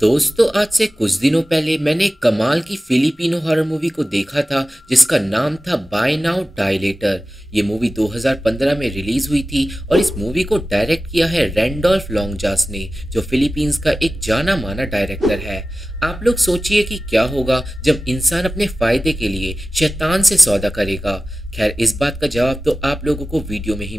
दोस्तों, आज से कुछ दिनों पहले मैंने कमाल की फिलिपिनो हॉरर मूवी को देखा था, जिसका नाम था बाय नाउ डायलेटर ये मूवी 2015 में रिलीज़ हुई थी और इस मूवी को डायरेक्ट किया है रैंडोल्फ लॉन्गजास ने, जो फिलीपींस का एक जाना माना डायरेक्टर है। आप लोग सोचिए कि क्या होगा जब इंसान अपने फ़ायदे के लिए शैतान से सौदा करेगा। खैर, इस बात का जवाब तो आप लोगों को वीडियो में ही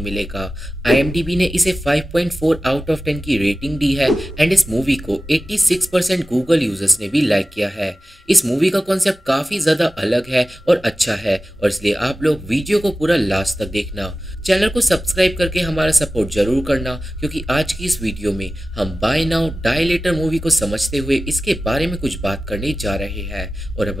मिलेगा। आईएमडीबी ने इसे 5.4 आउट ऑफ़ 10 की रेटिंग दी है एंड इस मूवी को 86 परसेंट गूगल यूज़र्स ने भी लाइक किया है। इस मूवी का कॉन्सेप्ट काफ़ी ज़्यादा अलग है और अच्छा है और इसलिए आप लोग वीडियो को पूरा लास्ट तक देखना। चैनल को सब्सक्राइब करके हमारा सपोर्ट ज़रूर करना क्योंकि आज की इस वीडियो में हम बाय नाउ डायलेटर मूवी को समझते हुए इसके बारे में कुछ बात करने जा रहे हैं। और अब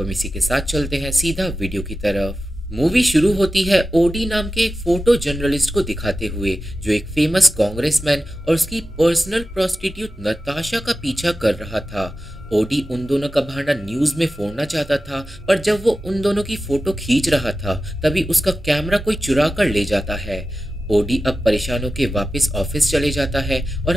हम इसी के साथ चलते हैं सीधा वीडियो की तरफ़। मूवी शुरू होती है ओडी नाम के एक फ़ोटो जर्नलिस्ट को दिखाते हुए, जो एक फ़ेमस कांग्रेसमैन और उसकी पर्सनल प्रोस्टिट्यूट नताशा का पीछा कर रहा था। ओडी उन दोनों का भांडा न्यूज़ में फोड़ना चाहता था, पर जब वो उन दोनों की फ़ोटो खींच रहा था, तभी उसका कैमरा कोई चुरा कर ले जाता है। ओडी अब परेशान होकर वापस ऑफ़िस चले जाता है और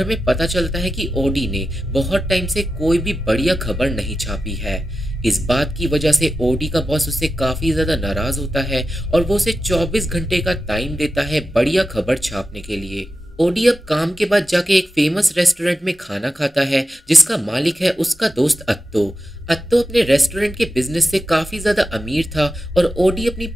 हमें पता चलता है कि ओडी ने बहुत टाइम से कोई भी बढ़िया खबर नहीं छापी है। इस बात की वजह से ओडी का बॉस उससे काफ़ी ज़्यादा नाराज़ होता है और वो उसे 24 घंटे का टाइम देता है बढ़िया खबर छापने के लिए। ओडी अब काम के बाद जाके एक फ़ेमस रेस्टोरेंट में खाना खाता है, जिसका मालिक है उसका दोस्त अत्तो। अत्तो अपने रेस्टोरेंट के बिज़नेस से काफ़ी ज़्यादा अमीर था और ओडी अपनी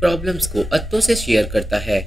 प्रॉब्लम्स को अत्तो से शेयर करता है।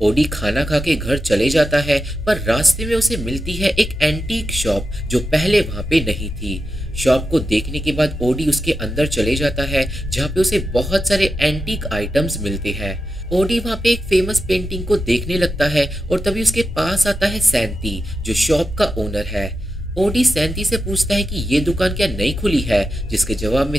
ओडी खाना खा के घर चले जाता है, पर रास्ते में उसे मिलती है एक एंटीक शॉप जो पहले वहाँ पे नहीं थी। शॉप को देखने के बाद ओडी उसके अंदर चले जाता है, जहाँ पे उसे बहुत सारे एंटीक आइटम्स मिलते हैं। ओडी वहाँ पे एक फ़ेमस पेंटिंग को देखने लगता है और तभी उसके पास आता है सैंती, जो शॉप का ओनर है। ओडी सैंती से पूछता है कि ये दुकान क्या नई खुली है, जिसके जवाब में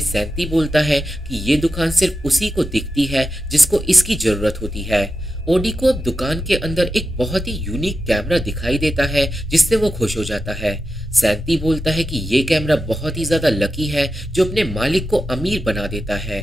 सैंती बोलता है कि ये दुकान सिर्फ़ उसी को दिखती है जिसको इसकी ज़रूरत होती है। ओडी को अब दुकान के अंदर एक बहुत ही यूनिक कैमरा दिखाई देता है, जिससे वो खुश हो जाता है। सैंती बोलता है कि ये कैमरा बहुत ही ज़्यादा लकी है, जो अपने मालिक को अमीर बना देता है।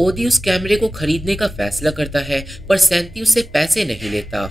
ओडी उस कैमरे को खरीदने का फैसला करता है, पर सैंती उससे पैसे नहीं लेता।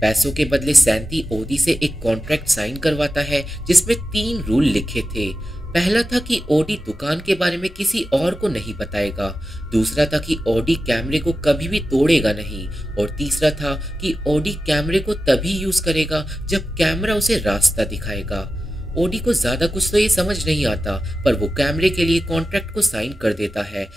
पैसों के बदले सैंती ओदी से एक कॉन्ट्रैक्ट साइन करवाता है, जिसमें तीन रूल लिखे थे। पहला था कि ओडी दुकान के बारे में किसी और को नहीं बताएगा। दूसरा था कि ओडी कैमरे को कभी भी तोड़ेगा नहीं। और तीसरा था कि ओडी कैमरे को तभी यूज़ करेगा जब कैमरा उसे रास्ता दिखाएगा। ओडी को ज़्यादा कुछ तो ये समझ नहीं आता, पर वो कैमरे के लिए कॉन्ट्रैक्ट को साइन कर देता है।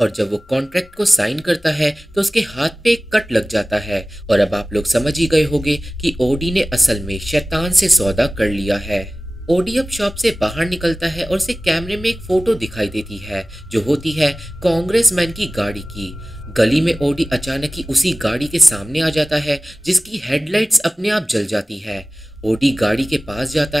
और जब वो कॉन्ट्रैक्ट को साइन करता है तो उसके हाथ पे एक कट लग जाता है। और अब आप लोग समझ ही गए होंगे कि ओडी ने असल में शैतान से सौदा कर लिया है। ओडी अब शॉप से बाहर निकलता है और उसे कैमरे में एक फ़ोटो दिखाई देती है, जो होती है कांग्रेसमैन की गाड़ी की। गली में ओडी अचानक ही उसी गाड़ी के सामने आ जाता है, जिसकी हेडलाइट्स अपने आप जल जाती है। ओडी गाड़ी के पास जाता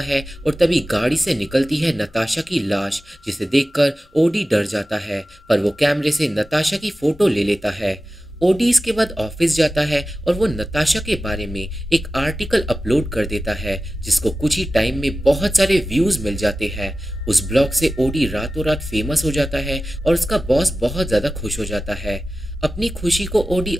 है और तभी गाड़ी से निकलती है नताशा की लाश, जिसे देखकर ओडी डर जाता है, पर वो कैमरे से नताशा की फ़ोटो ले लेता है। ओडी इसके बाद ऑफ़िस जाता है और वो नताशा के बारे में एक आर्टिकल अपलोड कर देता है, जिसको कुछ ही टाइम में बहुत सारे व्यूज़ मिल जाते हैं। उस ब्लॉग से ओडी रातों रात फ़ेमस हो जाता है और उसका बॉस बहुत ज़्यादा खुश हो जाता है। अपनी खुशी को ओडी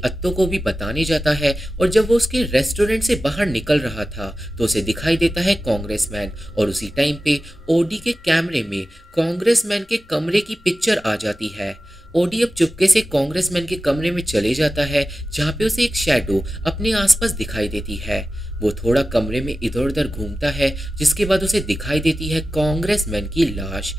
अत्तो को भी बताने जाता है और जब वो उसके रेस्टोरेंट से बाहर निकल रहा था तो उसे दिखाई देता है कांग्रेसमैन और उसी टाइम पे ओडी के कैमरे में कांग्रेसमैन के कमरे की पिक्चर आ जाती है। ओडी अब चुपके से कांग्रेसमैन के कमरे में चले जाता है, जहाँ पे उसे एक शेडो अपने आसपास दिखाई देती है। वो थोड़ा कमरे में इधर उधर घूमता है, जिसके बाद उसे दिखाई देती है कांग्रेसमैन की लाश,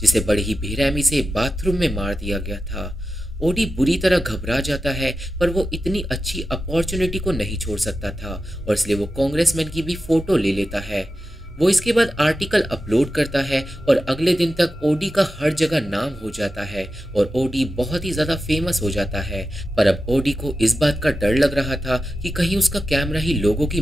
जिसे बड़ी ही बेरहमी से बाथरूम में मार दिया गया था। ओडी बुरी तरह घबरा जाता है, पर वो इतनी अच्छी अपॉर्चुनिटी को नहीं छोड़ सकता था, और इसलिए वो कांग्रेसमैन की भी फ़ोटो ले लेता है। वो इसके बाद आर्टिकल अपलोड करता है और अगले दिन तक ओडी का हर जगह नाम हो जाता है और ओडी बहुत ही ज़्यादा फ़ेमस हो जाता है। पर अब ओडी को इस बात का डर लग रहा था कि कहीं उसका कैमरा ही लोगों की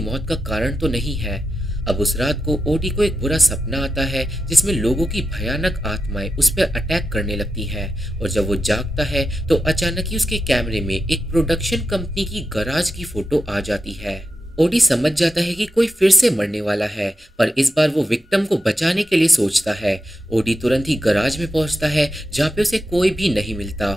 मौत का कारण तो नहीं है। अब उस रात को ओडी को एक बुरा सपना आता है जिसमें लोगों की भयानक आत्माएँ उस पर अटैक करने लगती हैं और जब वो जागता है तो अचानक ही उसके कैमरे में एक प्रोडक्शन कंपनी की गराज की फ़ोटो आ जाती है। ओडी समझ जाता है कि कोई फिर से मरने वाला है, पर इस बार वो विक्टम को बचाने के लिए सोचता है। ओडी तुरंत ही गराज में पहुँचता है, जहाँ पे उसे कोई भी नहीं मिलता,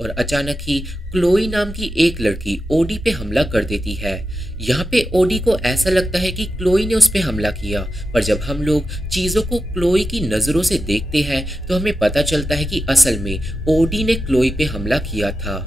और अचानक ही क्लोई नाम की एक लड़की ओडी पे हमला कर देती है। यहाँ पे ओडी को ऐसा लगता है कि क्लोई ने उस पर हमला किया, पर जब हम लोग चीज़ों को क्लोई की नज़रों से देखते हैं तो हमें पता चलता है कि असल में ओडी ने क्लोई पे हमला किया था।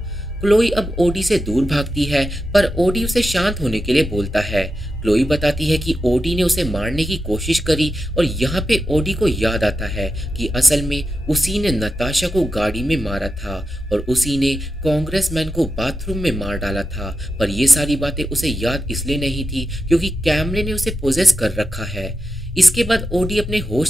क्लोई अब ओडी से दूर भागती है, पर ओडी उसे शांत होने के लिए बोलता है। क्लोई बताती है कि ओडी ने उसे मारने की कोशिश करी और यहाँ पे ओडी को याद आता है कि असल में उसी ने नताशा को गाड़ी में मारा था और उसी ने कांग्रेसमैन को बाथरूम में मार डाला था। पर ये सारी बातें उसे याद इसलिए नहीं थी क्योंकि कैमरे ने उसे पोजेस कर रखा है। इसके बाद ओडी अपने होश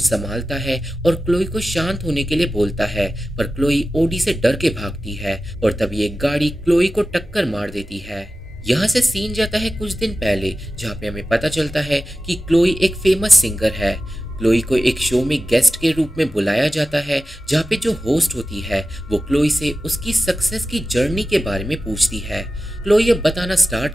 संभालता है और क्लोई को शांत होने के लिए बोलता है, पर क्लोई ओडी से डर के भागती है और तभी एक गाड़ी क्लोई को टक्कर मार देती है। यहाँ से सीन जाता है कुछ दिन पहले, जहाँ पे हमें पता चलता है कि क्लोई एक फ़ेमस सिंगर है। क्लोई को एक शो में गेस्ट के रूप में बुलाया जाता है, जहाँ पे जो होस्ट होती है, वो क्लोई से उसकी सक्सेस की जर्नी के बारे में पूछती है। क्लोई अब बताना स्टार्ट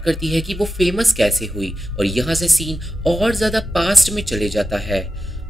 करती है कि वो फ़ेमस कैसे हुई और यहाँ से सीन और ज़्यादा पास्ट में चले जाता है।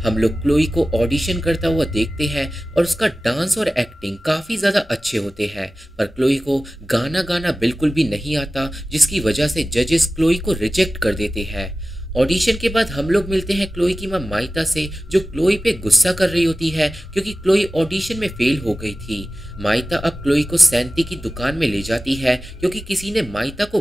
हम लोग क्लोई को ऑडिशन करता हुआ देखते हैं और उसका डांस और एक्टिंग काफ़ी ज़्यादा अच्छे होते हैं। पर क्लोई को गाना गाना बिल्कुल भी नहीं आता, जिसकी वजह से जजेस क्लोई को रिजेक्ट कर देते हैं। ऑडिशन के बाद हम लोग मिलते हैं क्लोई की माँ माइता से, जो क्लोई पे गुस्सा कर रही होती है, क्योंकि क्लोई ऑडिशन में फेल हो गई थी। माइता अब क्लोई को सैंती की दुकान में ले जाती है, क्योंकि किसी ने माइता को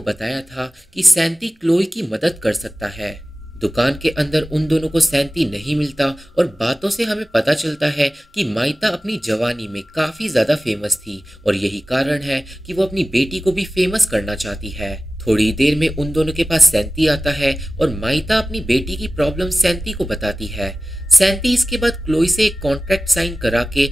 बताया था कि सैंती क्लोई की मदद कर सकता है। दुकान के अंदर उन दोनों को सैंती नहीं मिलता, और बातों से हमें पता चलता है कि माइता अपनी जवानी में काफ़ी ज़्यादा फ़ेमस थी, और यही कारण है कि वो अपनी बेटी को भी फ़ेमस करना चाहती है। थोड़ी देर में उन दोनों के पास सैंती आता है और माइता अपनी बेटी की प्रॉब्लम सैंती को बताती है। सैंती इसके बाद क्लोई से एक कॉन्ट्रैक्ट साइन करा के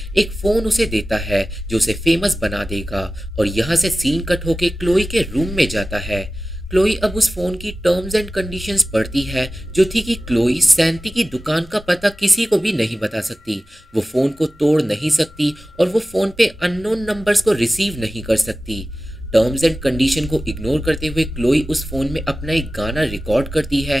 एक फ़ोन उसे देता है, जो उसे फ़ेमस बना देगा और यहाँ से सीन कट होके क्लोई के रूम में जाता है। क्लोई अब उस फ़ोन की टर्म्स एंड कंडीशंस पढ़ती है, जो थी कि क्लोई सैंती की दुकान का पता किसी को भी नहीं बता सकती। वो फ़ोन को तोड़ नहीं सकती और वो फ़ोन पे अननोन नंबर्स को रिसीव नहीं कर सकती। टर्म्स एंड कंडीशन को इग्नोर करते हुए क्लोई उस फ़ोन में अपना एक गाना रिकॉर्ड करती है,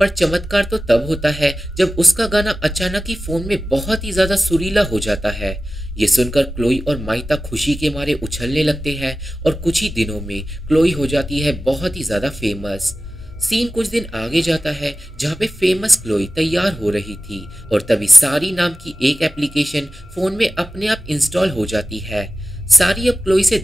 पर चमत्कार तो तब होता है जब उसका गाना अचानक ही फ़ोन में बहुत ही ज़्यादा सुरीला हो जाता है। ये सुनकर क्लोई और माइता खुशी के मारे उछलने लगते हैं और कुछ ही दिनों में क्लोई हो जाती है बहुत ही ज़्यादा फ़ेमस सीन कुछ दिन आगे जाता है, जहाँ पे फ़ेमस क्लोई तैयार हो रही थी और तभी सारी नाम की एक एप्लीकेशन फ़ोन में अपने आप इंस्टॉल हो जाती है। सारी अब क्लोई से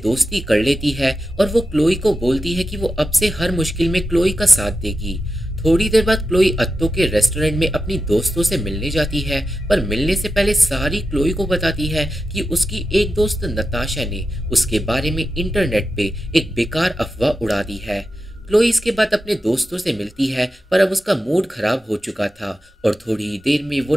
दोस्ती कर लेती है और वो क्लोई को बोलती है कि वो अब से हर मुश्किल में क्लोई का साथ देगी। थोड़ी देर बाद क्लोई अत्तो के रेस्टोरेंट में अपनी दोस्तों से मिलने जाती है, पर मिलने से पहले सारी क्लोई को बताती है कि उसकी एक दोस्त नताशा ने उसके बारे में इंटरनेट पे एक बेकार अफवाह उड़ा दी है। क्लोई इसके बाद अपने दोस्तों से मिलती है, पर अब उसका मूड खराब हो चुका था और थोड़ी ही देर में वो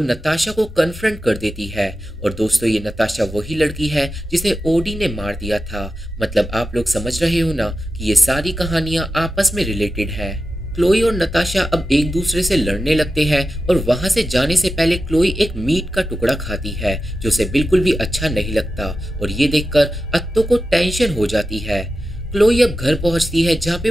नताशा को कन्फ्रंट कर देती है। और दोस्तों, ये नताशा वही लड़की है जिसे ओडी ने मार दिया था। मतलब आप लोग समझ रहे हो ना कि ये सारी कहानियाँ आपस में रिलेटेड है। क्लोई और नताशा अब एक दूसरे से लड़ने लगते हैं और वहाँ से जाने से पहले क्लोई एक मीट का टुकड़ा खाती है, जो उसे बिल्कुल भी अच्छा नहीं लगता। और ये देखकर अत्तो को टेंशन हो जाती है। क्लोई अब घर पहुँचती है, जहाँ पे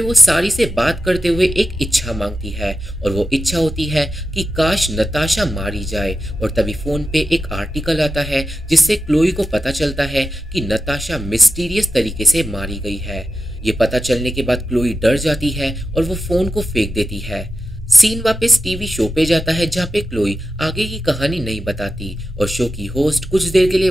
वो सारी से बात करते हुए एक इच्छा मांगती है, और वो इच्छा होती है कि काश नताशा मारी जाए, और तभी फ़ोन पे एक आर्टिकल आता है, जिससे क्लोई को पता चलता है कि नताशा मिस्टीरियस तरीके से मारी गई है। ये पता चलने के बाद क्लोई डर जाती है, और वो फ़ोन को फेंक देती है। सीन वापस टीवी शो पे जाता है, जहाँ पे क्लोई आगे की कहानी नहीं बताती और शो की होस्ट कुछ देर के लिए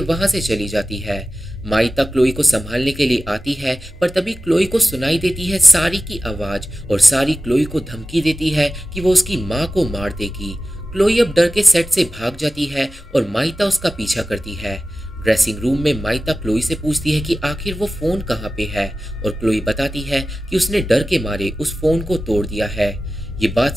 वहाँ से चली जाती है। माइता क्लोई को संभालने के लिए आती है, पर तभी क्लोई को सुनाई देती है सारी की आवाज़ और सारी क्लोई को धमकी देती है कि वो उसकी माँ को मार देगी। क्लोई अब डर के सेट से भाग जाती है और माइता उसका पीछा करती है। ड्रेसिंग रूम में माइता क्लोई से पूछती है कि आखिर वो फ़ोन कहाँ पे है? और क्लोई बताती है कि उसने डर के मारे उस फ़ोन को तोड़ दिया है। ये बात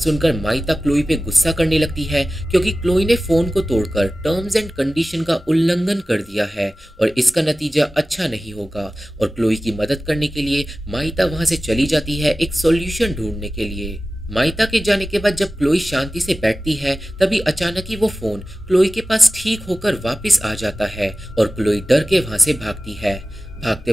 सुनकर माइता क्लोई पे गुस्सा करने लगती है, क्योंकि क्लोई ने फ़ोन को तोड़कर टर्म्स एंड कंडीशन का उल्लंघन कर दिया है और इसका नतीजा अच्छा नहीं होगा। और क्लोई की मदद करने के लिए माइता वहाँ से चली जाती है एक सॉल्यूशन ढूँढने के लिए। माइता के जाने के बाद जब क्लोई शांति से बैठती है, तभी अचानक ही वो फ़ोन क्लोई के पास ठीक होकर वापस आ जाता है और क्लोई डर के वहाँ से भागती है। भागते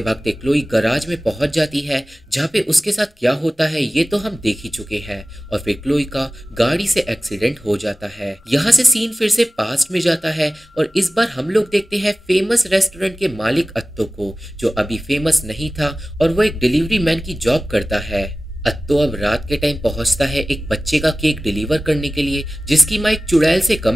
भागते क्लोई गराज में पहुँच जाती है, जहाँ पे उसके साथ क्या होता है, ये तो हम देख ही चुके हैं। और फिर क्लोई का गाड़ी से एक्सीडेंट हो जाता है। यहाँ से सीन फिर से पास्ट में जाता है और इस बार हम लोग देखते हैं फ़ेमस रेस्टोरेंट के मालिक अत्तो को, जो अभी फ़ेमस नहीं था और वो एक डिलीवरी मैन की जॉब करता है। अत्तो अब रात के टाइम पहुँचता है एक बच्चे का केक डिलीवर करने के लिए, जिसकी माँ एक चुड़ैल से कम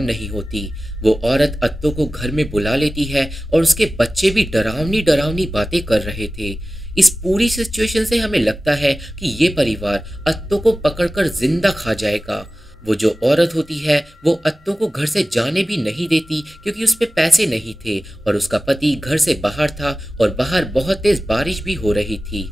नहीं होती। वो औरत अत्तो को घर में बुला लेती है और उसके बच्चे भी डरावनी डरावनी बातें कर रहे थे। इस पूरी सिचुएशन से हमें लगता है कि ये परिवार अत्तो को पकड़कर ज़िंदा खा जाएगा। वो जो औरत होती है, वो अत्तो को घर से जाने भी नहीं देती, क्योंकि उस पर पैसे नहीं थे और उसका पति घर से बाहर था और बाहर बहुत तेज बारिश भी हो रही थी।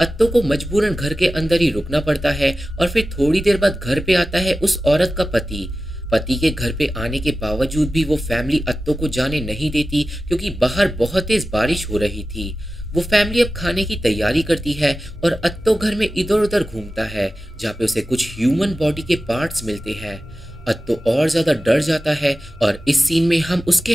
अत्तो को मजबूरन घर के अंदर ही रुकना पड़ता है और फिर थोड़ी देर बाद घर पे आता है उस औरत का पति। पति के घर पे आने के बावजूद भी वो फैमिली अत्तो को जाने नहीं देती क्योंकि बाहर बहुत तेज बारिश हो रही थी। वो फैमिली अब खाने की तैयारी करती है और अत्तो घर में इधर उधर घूमता है, जहाँ पे उसे कुछ ह्यूमन बॉडी के पार्ट्स मिलते हैं। अत्तो और ज़्यादा डर जाता है और इस सीन में हम उसके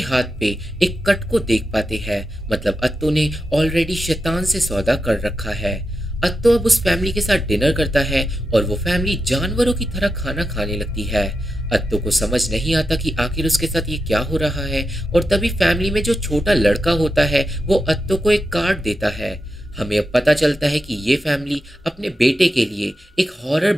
हाथ पे एक कट को देख पाते हैं। मतलब अत्तो ने ऑलरेडी शैतान से सौदा कर रखा है। अत्तो अब उस फैमिली के साथ डिनर करता है और वो फैमिली जानवरों की तरह खाना खाने लगती है। अत्तो को समझ नहीं आता कि आखिर उसके साथ ये क्या हो रहा है और तभी फैमिली में जो छोटा लड़का होता है, वो अत्तो को एक कार्ड देता है। हमें अब पता चलता है कि ये फैमिली अपने बेटे के लिए एक हॉरर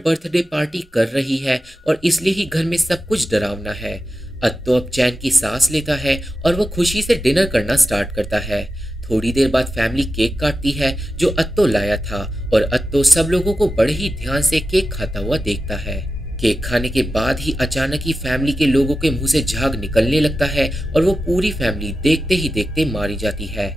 बर्थडे पार्टी कर रही है और इसलिए ही घर में सब कुछ डरावना है। अत्तो अब चैन की सांस लेता है और वो खुशी से डिनर करना स्टार्ट करता है। थोड़ी देर बाद फैमिली केक काटती है, जो अत्तो लाया था और अत्तो सब लोगों को बड़े ही ध्यान से केक खाता हुआ देखता है। केक खाने के बाद ही अचानक ही फैमिली के लोगों के मुँह से झाग निकलने लगता है और वो पूरी फैमिली देखते ही देखते मारी जाती है।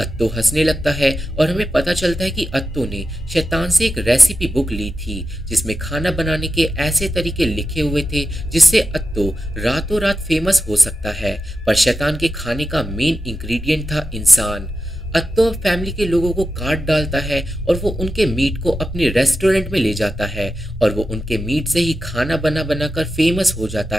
अत्तो हंसने लगता है और हमें पता चलता है कि अत्तो ने शैतान से एक रेसिपी बुक ली थी, जिसमें खाना बनाने के ऐसे तरीके लिखे हुए थे, जिससे अत्तो रातों रात फ़ेमस हो सकता है, पर शैतान के खाने का मेन इंग्रेडिएंट था इंसान। अत्तो फैमिली के लोगों को काट डालता है और वो उनके मीट को अपने रेस्टोरेंट में ले जाता है, और वो उनके मीट से ही खाना बना बनाकर फ़ेमस हो जाता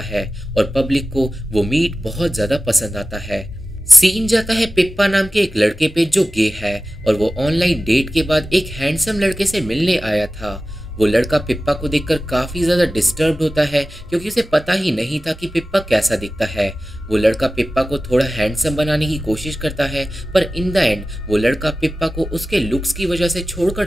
है, और पब्लिक को वो मीट बहुत ज़्यादा पसंद आता है। सीन जाता है पिप्पा नाम के एक लड़के पे जो गे है, और वो ऑनलाइन डेट के बाद एक हैंडसम लड़के से मिलने आया था। वो लड़का पिप्पा को देखकर काफ़ी ज़्यादा डिस्टर्ब होता है, क्योंकि उसे पता ही नहीं था कि पिप्पा कैसा दिखता है। वो लड़का पिप्पा को थोड़ा हैंडसम बनाने की कोशिश करता है, पर इन द एंड वो लड़का पिप्पा को उसके लुक्स की वजह से छोड़कर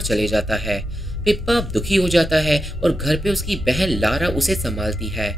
चले जाता है। पिप्पा अब दुखी हो जाता है, और घर पे उसकी बहन लारा उसे संभालती है।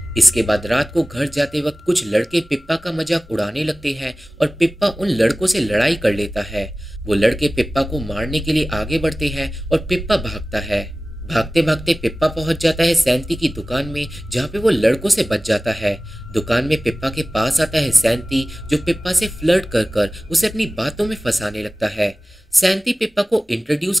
इसके बाद रात को घर जाते वक्त कुछ लड़के पिप्पा का मज़ाक उड़ाने लगते हैं और पिप्पा उन लड़कों से लड़ाई कर लेता है। वो लड़के पिप्पा को मारने के लिए आगे बढ़ते हैं और पिप्पा भागता है। भागते भागते पिप्पा पहुँच जाता है सैंती की दुकान में, जहाँ पे वो लड़कों से बच जाता है। दुकान में पिप्पा के पास आता है सैंती, जो पिप्पा से फ्लर्ट कर कर उसे अपनी बातों में फंसाने लगता है। सैंती पिप्पा को इंट्रोड्यूस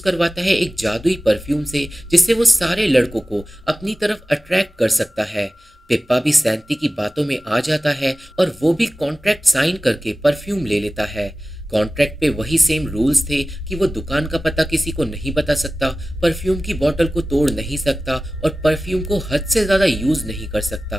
करवाता है एक जादुई परफ्यूम से, जिससे वो सारे लड़कों को अपनी तरफ़ अट्रैक्ट कर सकता है। पिप्पा भी सैंती की बातों में आ जाता है और वो भी कॉन्ट्रैक्ट साइन करके परफ्यूम ले लेता है। कॉन्ट्रैक्ट पे वही सेम रूल्स थे कि वो दुकान का पता किसी को नहीं बता सकता परफ्यूम की बोतल को तोड़ नहीं सकता और परफ्यूम को हद से ज़्यादा यूज़ नहीं कर सकता।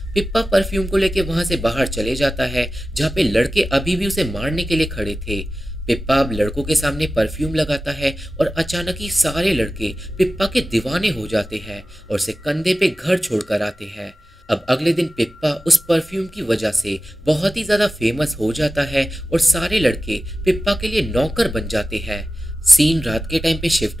पिप्पा परफ्यूम को लेके वहाँ से बाहर चले जाता है, जहाँ पे लड़के अभी भी उसे मारने के लिए खड़े थे। पिप्पा अब लड़कों के सामने परफ्यूम लगाता है और अचानक ही सारे लड़के पिप्पा के दीवाने हो जाते हैं और उसे कंधे पे घर छोड़कर आते हैं। अब अगले दिन पिप्पा उस परफ्यूम की वजह से बहुत ही ज़्यादा फ़ेमस हो जाता है और सारे लड़के पिप्पा के लिए नौकर बन जाते हैं। सीन रात के टाइम पे शिफ्ट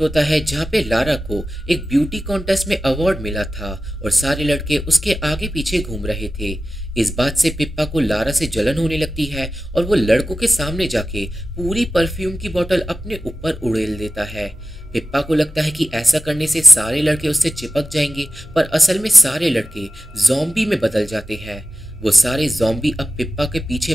होता है, जहाँ पे लारा को एक ब्यूटी कॉन्टेस्ट में अवार्ड मिला था और सारे लड़के उसके आगे पीछे घूम रहे थे। इस बात से पिप्पा को लारा से जलन होने लगती है और वो लड़कों के सामने जाके पूरी परफ्यूम की बोतल अपने ऊपर उड़ेल देता है। पिप्पा को लगता है कि ऐसा करने से सारे लड़के उससे चिपक जाएँगे, पर असल में सारे लड़के जोम्बी में बदल जाते हैं। वो सारे जॉम्बी अब पिप्पा के पीछे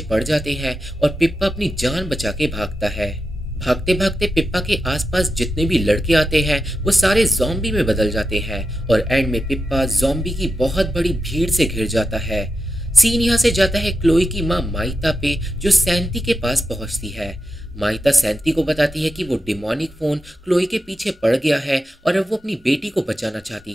पड़ जाते हैं और पिप्पा अपनी जान बचा के भागता है। भागते भागते पिप्पा के आसपास जितने भी लड़के आते हैं, वो सारे जोम्बी में बदल जाते हैं और एंड में पिप्पा जोम्बी की बहुत बड़ी भीड़ से घिर जाता है। सीन यहाँ से जाता है क्लोई की माँ माइता पे, जो सैंती के पास पहुँचती है। माइता सैंती को बताती है कि वो डिमोनिक फ़ोन क्लोई के पीछे पड़ गया है और अब वो अपनी बेटी को बचाना चाहती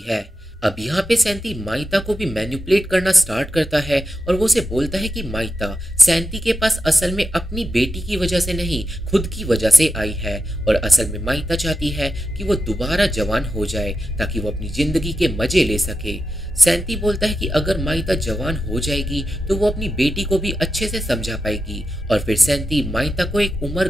है। अब यहाँ पे सैंती माइता को भी मैन्युपुलेट करना स्टार्ट करता है और वो उसे बोलता है कि, माइता, सैंती के पास असल में अपनी बेटी की वजह से नहीं, खुद की वजह से आई है और असल में माइता चाहती है कि वो दोबारा जवान हो जाए ताकि वो अपनी ज़िंदगी के मज़े ले सके। सैंती बोलता है कि, अगर माइता जवान हो जाएगी तो वो अपनी बेटी को भी अच्छे से समझा पाएगी और फिर सैंती माइता को एक उम्र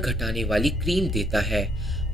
घटाने वाली क्रीम देता है।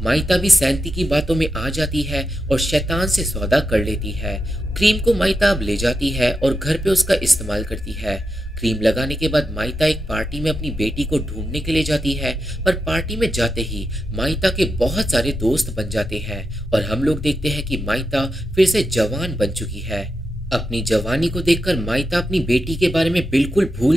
माइता भी सैंती की बातों में आ जाती है और शैतान से सौदा कर लेती है। क्रीम को माइता अब ले जाती है और घर पे उसका इस्तेमाल करती है। क्रीम लगाने के बाद माइता एक पार्टी में अपनी बेटी को ढूँढने के लिए जाती है, पर पार्टी में जाते ही माइता के बहुत सारे दोस्त बन जाते हैं और हम लोग देखते हैं कि माइता फिर से जवान बन चुकी है। अपनी जवानी को देखकर माइता अपनी बेटी के बारे में बिल्कुल भूल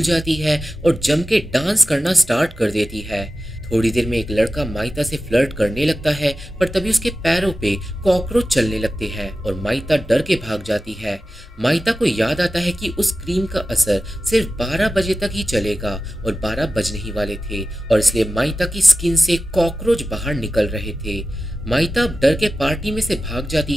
जाती है और जम के डांस करना स्टार्ट कर देती है। थोड़ी देर में एक लड़का माइता से फ्लर्ट करने लगता है, पर तभी उसके पैरों पे कॉकरोच चलने लगते हैं और माइता डर के भाग जाती है। माइता को याद आता है कि उस क्रीम का असर सिर्फ़ 12 बजे तक ही चलेगा और 12 बजने ही वाले थे और इसलिए माइता की स्किन से कॉकरोच बाहर निकल रहे थे। माइता डर के पार्टी में से भाग जाती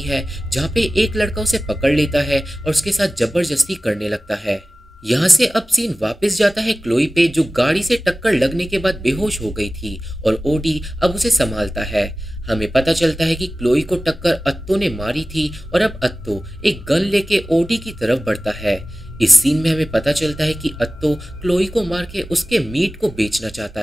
है, जहाँ पे एक लड़का उसे पकड़ लेता है और उसके साथ ज़बरदस्ती करने लगता है। यहाँ से अब सीन वापस जाता है क्लोई पे, जो गाड़ी से टक्कर लगने के बाद बेहोश हो गई थी और ओडी अब उसे संभालता है। हमें पता चलता है कि क्लोई को टक्कर अत्तो ने मारी थी और अब अत्तो एक गन लेके ओडी की तरफ़ बढ़ता है। इस सीन में हमें पता चलता है कि अत्तो क्लोई को मार के उसके मीट को बेचना चाहता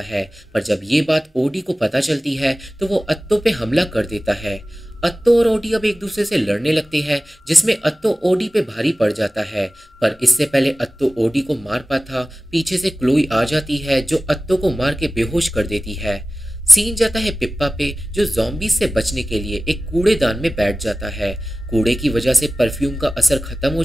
है, पर जब ये बात ओडी को पता चलती है तो वो अत्तो पे हमला कर देता है। अत्तो और ओडी अब एक दूसरे से लड़ने लगते हैं, जिसमें अत्तो ओडी पे भारी पड़ जाता है। पर इससे पहले अत्तो ओडी को मार पाता पीछे से क्लोई आ जाती है, जो अत्तो को मार के बेहोश कर देती है। सीन जाता है पिप्पा पे, जो जॉम्बी से बचने के लिए एक कूड़ेदान में बैठ जाता है। कूड़े की वजह से परफ्यूम का असर खत्म हो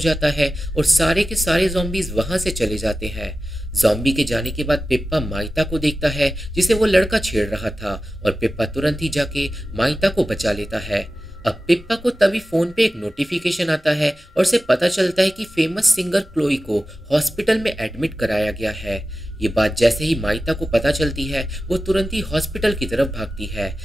जाता है और सारे के सारे जॉम्बीज वहाँ से चले जाते हैं। जॉम्बी के जाने के बाद पिप्पा माइता को देखता है, जिसे वो लड़का छेड़ रहा था, और पिप्पा तुरंत ही जाके माइता को बचा लेता है। अब पिप्पा को तभी फ़ोन पे एक नोटिफिकेशन आता है, और उसे पता चलता है कि फ़ेमस सिंगर क्लोई को हॉस्पिटल में एडमिट कराया गया है। ये बात जैसे ही माइता को पता चलती है, वो तुरंत ही हॉस्पिटल की तरफ़ भागती है,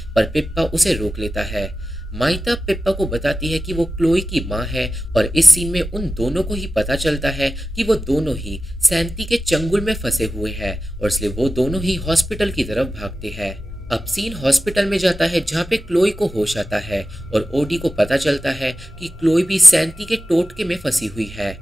पर पिप्पा उसे रोक लेता है। माइता पिप्पा को बताती है कि वो क्लोई की माँ है और इस सीन में उन दोनों को ही पता चलता है कि वो दोनों ही सैंती के चंगुल में फंसे हुए हैं और इसलिए वो दोनों ही हॉस्पिटल की तरफ़ भागते हैं। अब सीन हॉस्पिटल में जाता है जहाँ पे क्लोई को होश आता है और ओडी को पता चलता है कि क्लोई भी सैंती के टोटके में फंसी हुई है।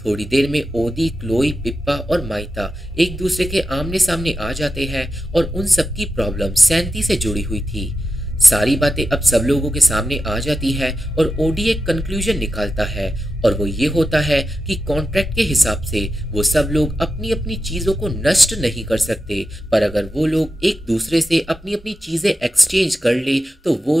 थोड़ी देर में ओदी क्लोई, पिप्पा और माइता एक दूसरे के आमने सामने आ जाते हैं और उन सबकी प्रॉब्लम सैंती से जुड़ी हुई थी। सारी बातें अब सब लोगों के सामने आ जाती है और ओडीए कंक्लूजन निकालता है और वो ये होता है कि कॉन्ट्रैक्ट के हिसाब से वो सब लोग अपनी अपनी चीज़ों को नष्ट नहीं कर सकते। पर अगर वो लोग एक दूसरे से अपनी अपनी चीज़ें एक्सचेंज कर ले तो वो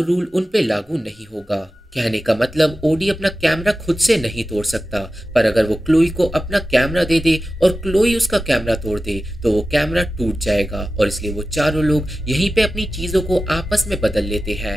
रूल उन पर लागू नहीं होगा। कहने का मतलब ओडी अपना कैमरा खुद से नहीं तोड़ सकता, पर अगर वो क्लोई को अपना कैमरा दे दे और क्लोई उसका कैमरा तोड़ दे तो वो कैमरा टूट जाएगा, और इसलिए वो चारों लोग यहीं पे अपनी चीज़ों को आपस में बदल लेते हैं।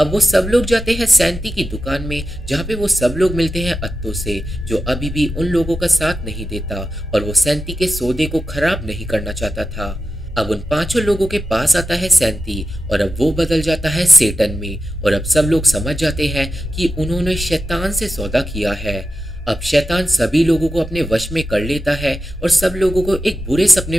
अब वो सब लोग जाते हैं सैंती की दुकान में, जहाँ पे वो सब लोग मिलते हैं अत्तो से, जो अभी भी उन लोगों का साथ नहीं देता, और वो सैंती के सौदे को खराब नहीं करना चाहता था। अब उन पाँचों लोगों के पास आता है सैंती और अब वो बदल जाता है सेटन में, और अब सब लोग समझ जाते हैं कि उन्होंने शैतान से सौदा किया है। अब शैतान सभी लोगों को अपने वश में कर लेता है, और सब लोगों को एक बुरे सपने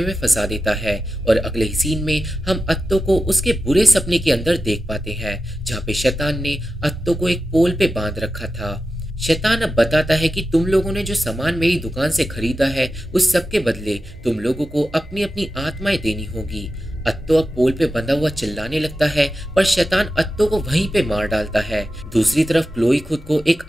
में फंसा देता है, और अगले ही सीन में हम अत्तो को उसके बुरे सपने के अंदर देख पाते हैं, जहाँ पे शैतान ने अत्तो को एक पोल पे बाँध रखा था। शैतान अब बताता है कि तुम लोगों ने जो सामान मेरी दुकान से खरीदा है, उस सब के बदले तुम लोगों को अपनी अपनी आत्माएँ देनी होगी। अत्तो अब पोल पे बंधा हुआ चिल्लाने लगता है, पर शैतान अत्तो को वहीं पे मार डालता है। दूसरी तरफ़ क्लोई खुद को एक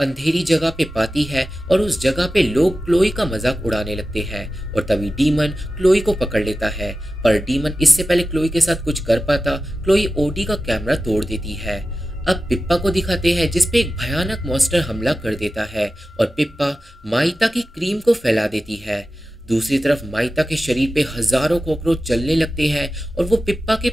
अंधेरी जगह पे पाती है और उस जगह पे लोग क्लोई का मज़ाक उड़ाने लगते हैं और तभी डीमन क्लोई को पकड़ लेता है। पर डीमन इससे पहले क्लोई के साथ कुछ कर पाता, क्लोई ओडी का कैमरा तोड़ देती है। अब पिप्पा को दिखाते हैं जिसपे एक भयानक मॉन्स्टर हमला कर देता है और पिप्पा माइता की क्रीम को फैला देती है। दूसरी तरफ़ माइता के शरीर पे हज़ारों कॉकरोच चलने लगते हैं और वो पिप्पा के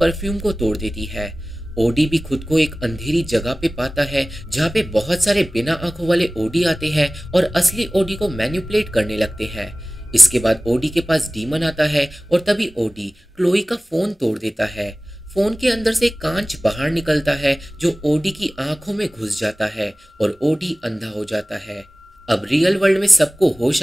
परफ्यूम को तोड़ देती है। ओडी भी खुद को एक अंधेरी जगह पे पाता है, जहाँ पे बहुत सारे बिना आँखों वाले ओडी आते हैं और असली ओडी को मैन्युपुलेट करने लगते हैं। इसके बाद ओडी के पास डीमन आता है और तभी ओडी क्लोई का फ़ोन तोड़ देता है। फ़ोन के अंदर से कांच बाहर निकलता है, जो ओडी की आँखों में घुस जाता है और ओडी अंधा हो जाता है। अब रियल वर्ल्ड में सबको होश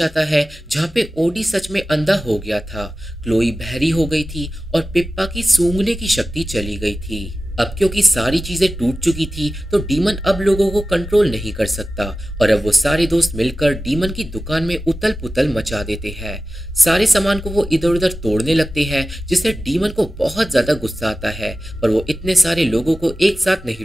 आता है, जहाँ पे ओडी सच में अंधा हो गया था। क्लोई बहरी हो गई थी और पिप्पा की सूंघने की शक्ति चली गई थी। अब क्योंकि सारी चीज़ें टूट चुकी थी तो डीमन अब लोगों को कंट्रोल नहीं कर सकता। और अब वो सारे दोस्त मिलकर डीमन की दुकान में उतल पुतल मचा देते हैं। सारे सामान को वो इधर उधर तोड़ने लगते हैं, जिससे डीमन को बहुत ज़्यादा गुस्सा आता है, पर वो इतने सारे लोगों को एक साथ नहीं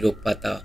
रोक पाता।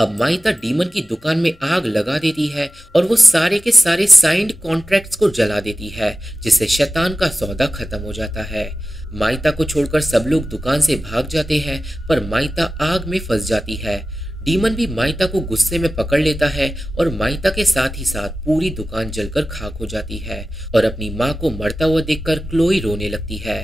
अब माइता डीमन की दुकान में आग लगा देती है और वो सारे के सारे साइंड कॉन्ट्रैक्ट्स को जला देती है, जिससे शैतान का सौदा खत्म हो जाता है। माइता को छोड़कर सब लोग दुकान से भाग जाते हैं, पर माइता आग में फंस जाती है। डीमन भी माइता को गुस्से में पकड़ लेता है और माइता के साथ ही साथ पूरी दुकान जलकर खाक हो जाती है और अपनी माँ को मरता हुआ देखकर क्लोई रोने लगती है।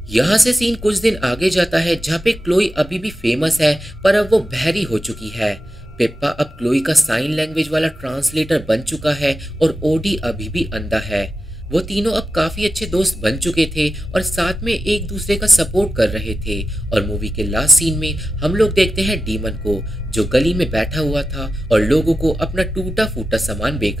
यहाँ से सीन कुछ दिन आगे जाता है, जहाँ पे क्लोई अभी भी फ़ेमस है, पर अब वो बहरी हो चुकी है। पेप्पा अब क्लोई का साइन लैंग्वेज वाला ट्रांसलेटर बन चुका है और ओडी अभी भी अंधा है। वो तीनों अब काफ़ी अच्छे दोस्त बन चुके थे और साथ में एक दूसरे का सपोर्ट कर रहे थे। और मूवी के लास्ट सीन में हम लोग देखते हैं डीमन को, जो गली में बैठा हुआ था और लोगों को अपना टूटा फूटा सामान बेच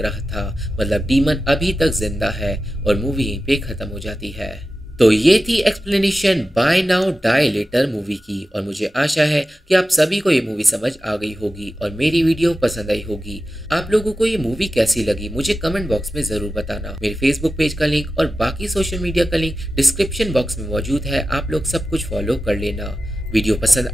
रहा था। मतलब डीमन अभी तक ज़िंदा है और मूवी पे खत्म हो जाती है। तो ये थी explanation Buy Now Die Later movie की, और मुझे आशा है कि आप सभी को ये मूवी समझ आ गई होगी और मेरी वीडियो पसंद आई होगी। आप लोगों को ये मूवी कैसी लगी, मुझे कमेंट बॉक्स में ज़रूर बताना। मेरे फेसबुक पेज का लिंक और बाकी सोशल मीडिया का लिंक डिस्क्रिप्शन बॉक्स में मौजूद है, आप लोग सब कुछ फॉलो कर लेना। वीडियो पसंद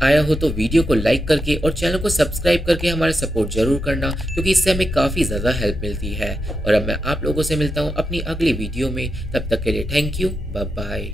आया हो तो वीडियो को लाइक करके और चैनल को सब्सक्राइब करके हमारा सपोर्ट ज़रूर करना, क्योंकि इससे हमें काफ़ी ज़्यादा हेल्प मिलती है। और अब मैं आप लोगों से मिलता हूँ अपनी अगली वीडियो में। तब तक के लिए थैंक यू बाय